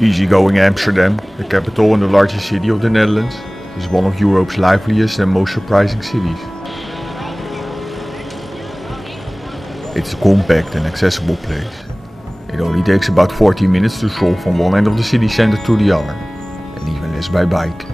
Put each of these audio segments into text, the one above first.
Easygoing Amsterdam, the capital and the largest city of the Netherlands, is one of Europe's liveliest and most surprising cities. It's a compact and accessible place. It only takes about 40 minutes to stroll from one end of the city center to the other, and even less by bike.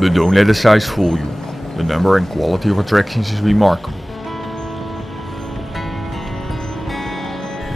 But don't let the size fool you. The number and quality of attractions is remarkable.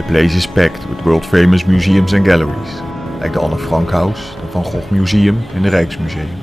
Place is packed with world famous museums and galleries, like the Anne Frank House, the Van Gogh Museum and the Rijksmuseum.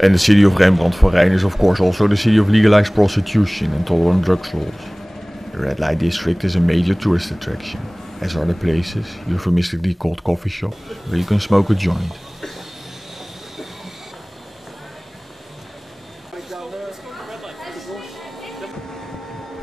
And the city of Rembrandt van Rijn is of course also the city of legalized prostitution and tolerant drugs laws. The red light district is a major tourist attraction, as are the places, euphemistically called coffee shops, where you can smoke a joint.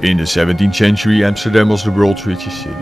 In the 17th century, Amsterdam was the world's richest city,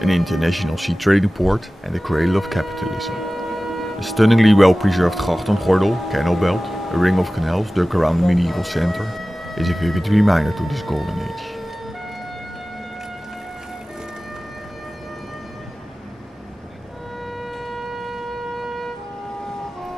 an international sea trading port and the cradle of capitalism. The stunningly well-preserved Grachtengordel, Canal Belt, a ring of canals dug around the medieval center, is a vivid reminder to this golden age.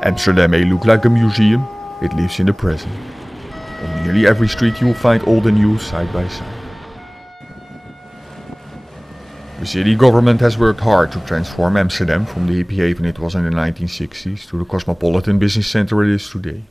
Amsterdam may look like a museum, it lives in the present. On nearly every street you will find old and new side by side. The city government has worked hard to transform Amsterdam from the hippie haven it was in the 1960s to the cosmopolitan business center it is today.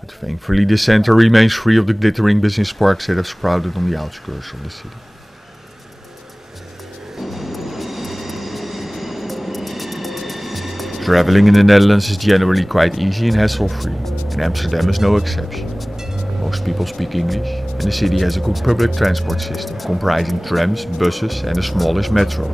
But thankfully the center remains free of the glittering business parks that have sprouted on the outskirts of the city. Traveling in the Netherlands is generally quite easy and hassle-free, and Amsterdam is no exception. Most people speak English, and the city has a good public transport system comprising trams, buses and a smallish metro.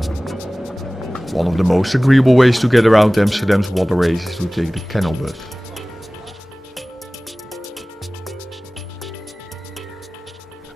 One of the most agreeable ways to get around Amsterdam's waterways is to take the canal bus.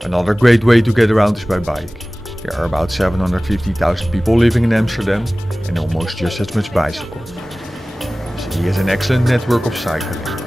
Another great way to get around is by bike. There are about 750,000 people living in Amsterdam and almost just as much bicycles. The city has an excellent network of cycling.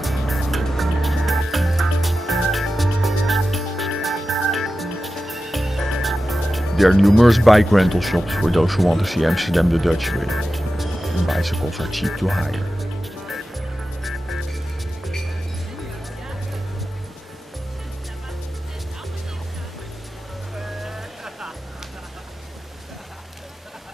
There are numerous bike rental shops for those who want to see Amsterdam the Dutch way. And bicycles are cheap to hire.